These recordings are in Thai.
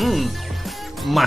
อืมมา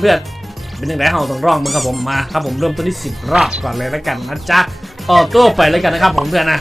เพื่อนๆเป็นยังไงเฮาต้องร้องมึงครับผมมาครับผมเริ่มต้นที่สิบรอบก่อนเลยแล้วกันนะจ๊ะออโต้ไปเลยกันนะครับผมเพื่อนนะ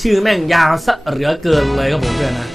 ชื่อแม่งยาวซะเหลือเกินเลยครับผมเพื่อนนะ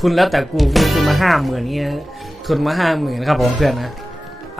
ทุนแล้วแต่กูทุนมาห้าหมื่นเนี่ทุนมาห้าหมื่นครับผมเพื่อนนะ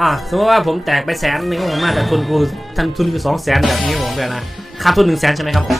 อ่าสมมติว่าผมแตกไปแสนนึงของผมมาแต่ทุนกูทันทุนกูสองแสนแบบนี้ผมเพื่อนนะค่าทุนหนึ่งแสนใช่ไหมครับผม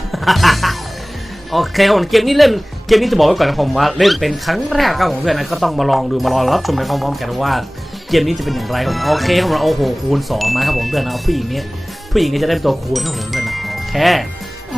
โอเคผมเกมนี้เล่น เกมนี้จะบอกไว้ก่อนนะผมว่าเล่นเป็นครั้งแรกครับผมเพื่อนนะก็ต้องมาลองดูมาลองรับชมในความพร้อมกันว่าเกมนี้จะเป็นอย่างไรครับโอเคครับผมโอ้โหคูณ2มาครับผมเพื่อนนะผู้หญิงเนี้ยผู้หญิงนี้จะได้ตัวคูณครับผมเพื่อนนะโอเค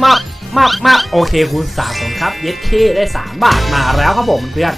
มากมากมากโอเคคูณ3ผมครับเย็ดเคได้ 3 บาทมาแล้วครับผมเพื่อน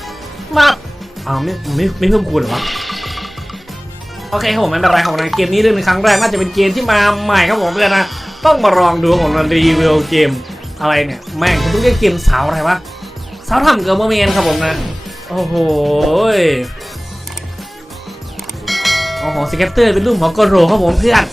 มากอ้าวไม่ไม่ไม่เพิ่มคูณหรอวะโอเคครับผมไม่เป็นไรครับผมเกมนี้เล่นเป็นครั้งแรกน่าจะเป็นเกมที่มาใหม่ครับผมเพื่อนนะต้องมาลองดูผมรีวิวเกมอะไรเนี่ยแม่งเขาต้องเรียกเกมสาวอะไรวะ ซาทำเกิร์มเบอร์มนครับผมนะ โอ้โหโอ้โหสเก็ตเตอร์เป็นรุ่มของกโรครับผมเพื่อน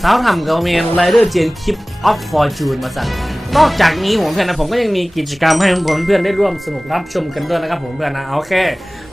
ซาวทำเกิร์แมนไรเดอร์เจนคลิปออฟฟอร์จูนมาสั่งนอกจากนี้ผมเพื่อนนะผมก็ยังมีกิจกรรมให้ผมเพื่อนได้ร่วมสนุกรับชมกันด้วยนะครับผมเพื่อนนะโอเค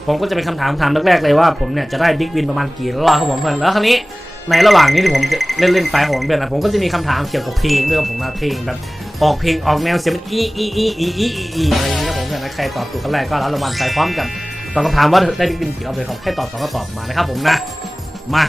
ผมก็จะเป็นคำถามถามแรกๆเลยว่าผมเนี่ยจะได้บิ๊กวินประมาณกี่รอบครับผมเพื่อนแล้วคราวนี้ในระหว่างนี้ที่ผมเล่นเล่นไปผมเพื่อนนะผมก็จะมีคำถามเกี่ยวกับเพลงด้วยผมมาเพลงแบบ ออกเพลงออกแนวเสียงมันอีอีอีอีอีอีอีอะไรอย่างเงี้ยครับผมนะใครตอบถูกคนแรกก็รับรางวัลไปพร้อมกับตอบคำถามว่าได้บิ๊กบินกี่รอบเลยครับแค่ตอบสองก็ตอบมานะครับผมนะมา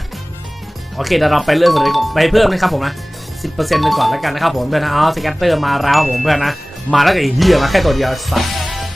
โอเคเดี๋ยวเราไปเรื่องเลยไปเพิ่มนะครับผมนะสิบเปอร์เซ็นต์ไปก่อนแล้วกันนะครับผมเพื่อนอ๋อสแกนเตอร์มาแล้วผมเพื่อนนะมาแล้วก็ไอ้เหี้ยมาแค่ตัวเดียวสัตว์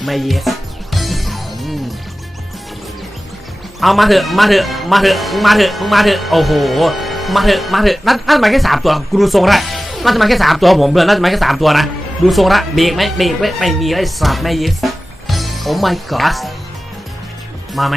ไม่เยสเอามาเถอะมาเถอะมาเถอะมาเถอะมาเถอะโอ้โหมาเถอะมาเถอะนั่นนั่นมาแค่สามตัวกูดูทรงได้ น่าจะมาแค่สามตัวผมเพื่อนน่าจะมาแค่สามตัวนะ ดูทรงละเบรกไหมเบรกไม่ไม่มีไอ้สับว์ไม่ยิสโอ้ my god มาไหม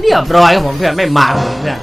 เรียบร้อยครับผมเพื่อนไม่มาผมเพื่อน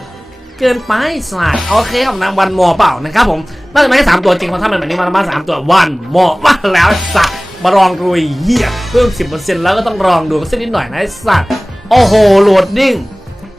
เกินไปสลัดโอเคครับนะวันมอเปล่านะครับผมน่าจะมาแค่สามตัวจริงเพราะถ้ามันแบบนี้มันมาสามตัววันมอมาแล้วสัตว์มาลองรวยเหี้ยเพิ่มสิบเปอร์เซ็นต์แล้วก็ต้องลองดูกันสักนิดหน่อยนะสัตว์โอ้โหโหลดนิ่ง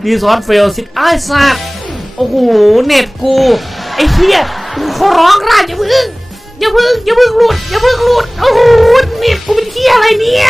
ดีซอนเฟลซิตไอ้สัตว์โอ้โหเน็บกูไอ้เหี้ย ขอร้องร่าอย่าพึ่งอย่าพึ่งอย่าพึ่งหลุดอย่าพึ่งหลุดโอ้โหนี่กูเป็นเที่ยอะไรเนี่ย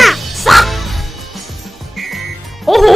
ซักโอ้โห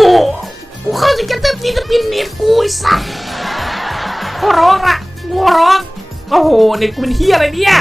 กูเข้าจะกระเติมนี่จะปินเน็ตกูไอ้สัสขอร้องอะกูร้องโอ้โหเน็ตกูเป็นเที่ยอะไรเนี่ย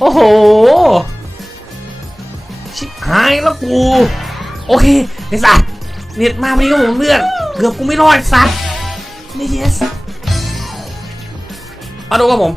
โอ้โหชิบหายแล้วกู โอเคไอ้สัสเน็ตมาไม่นี้ก็ผมเลื่อนเกือบกูไม่รอดสัสนี่เยส เอาดูครับผม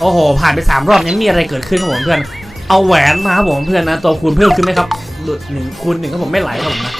โอ้โห ผ่านไปสามรอบยังมีอะไรเกิดขึ้นครับผมเพื่อน เอาแหวนมาครับผมเพื่อนนะ ตัวคูณเพิ่มขึ้นไหมครับ หลุดหนึ่งคูณหนึ่งครับผมไม่ไหลครับผมนะ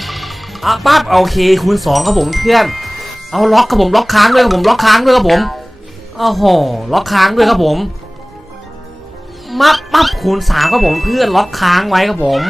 อะปั๊บโอเคคูณสองครับผมเพื่อน เอาล็อกครับผมล็อกค้างด้วยครับผมล็อกค้างด้วยครับผมโอ้โหล็อกค้างด้วยครับผมมาปั๊บคูณสามครับผมเพื่อนล็อกค้างไว้ครับผม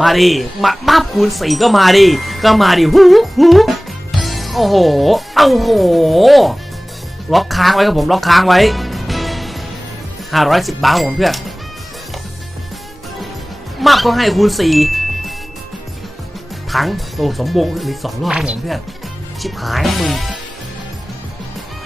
มาดิมาปั๊บคูณสี่ก็มาดิก็มาดิฮู้ฮู้โอ้โหเอ้าโห ล็อกค้างไว้ครับผมล็อกค้างไว้ 510 บาทผมเพื่อนมากก็ให้คูณ4ถังโตสมบูรณ์อีกสองรอบผมเพื่อนชิบหายมึง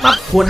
มับคูณ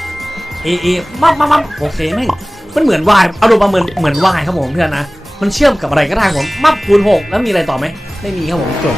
5เอเอมับมับมับโอเคแม่งมันเหมือนวายเอาดูมาเหมือนเหมือนวายครับผมเพื่อนนะมันเชื่อมกับอะไรก็ได้ผมมับคูณ6แล้วมีอะไรต่อไหมไม่มีครับผมจบ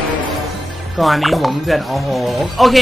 ก่อนนี้ผมเพื่อนโอ้โหโอเค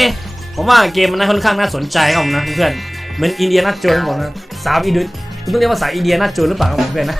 ผมว่าเกมมันน่าค่อนข้างน่าสนใจครับผมนะเพื่อนเหมือนอินเดียน่าโจนผมนะสามอินเดีคุณต้องเรียกว่าสาวอินเดียน่าโจนหรือเปล่าครับผมเพื่อนนะ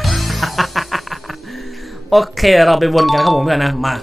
โอเคเราไปวนกันครับผมเพื่อนนะมา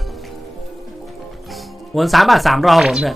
วนสามบาทสามรอบผมเพื่อน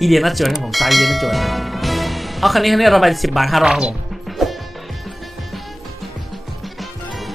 อินเดียน่าโจนครับผมสายอินเดียน่าโจนเอาคันนี้คันนี้เราไปสิบบาทห้ารอบครับผม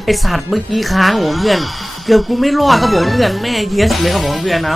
ไอสัตว์เมื่อกี้ค้างผมเพื่อนเกือบกูไม่รอดครับผมเพื่อนแม่เยสเลยครับผมเพื่อนนะ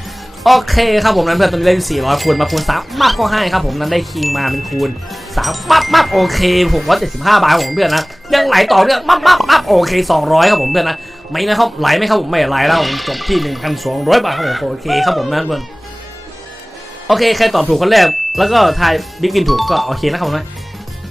โอเคครับผมนั้นเพื่อนตอนนี้ได้400 คูณมาคูณ3มากก็ให้ครับผมนั้นได้คิงมาเป็นคูณ3ปั๊บปั๊บโอเค675 บาทครับผมเพื่อนนะยังไหลต่อเนื่องปั๊บปั๊บปั๊บโอเค 200 ครับผมเพื่อนนะไม่นะครับไหลไหมครับผมไม่ไหลแล้วผมจบที่ 1,200 บาทครับผมโอเคครับผมนั้นเพื่อนโอเคใครตอบถูกคนแรกแล้วก็ทายบิ๊กวินถูกก็โอเคนะครับผมนะ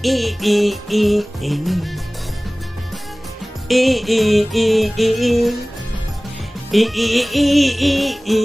อีอีอีอีอีอีอีอีอีอีอีอี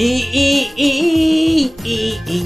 อีอีอีอีอี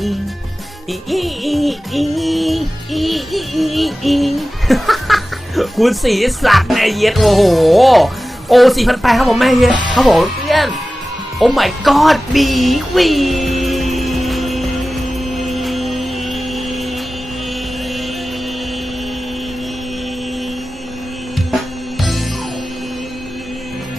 อีอีอีอีอีอีอีอีคุณสีสักแม่เย็ดโอ้โห โอ้สี่พันแปดครับผมแม่เย็ดครับผมเพื่อนโอ้ my god บีวี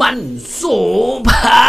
มันโสภา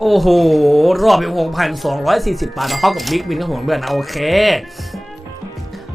โอ้โห รอบเป็นหกพันสองร้อยสี่สิบบาทมาเข้ากับบิ๊กวินกับผมเพื่อนนะโอเค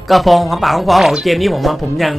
ก็พองความปากของพอของเกมนี้ผมว่าผมยัง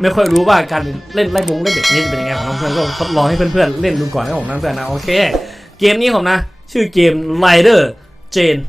ไม่ค่อยรู้ว่าการเล่นไล่วงเล่นเด็กนี้จะเป็นยังไงของน้องเพื่อนก็ทดลองให้เพื่อนๆเล่นดูก่อนนะผมนะเพื่อนนะโอเค เกมนี้ผมนะ ชื่อเกม Rider Jane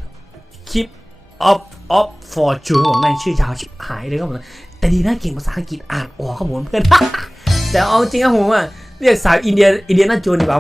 Keep of of Fortune ผมในชื่อยาวชิบหายเลยครับผมแต่ดีนะเก่งภาษาอังกฤษอ่านออกครับผมเพื่อน แต่เอาจริงครับผมอะเรียกสาวอินเดียอินเดียน่าโจนดีกว่า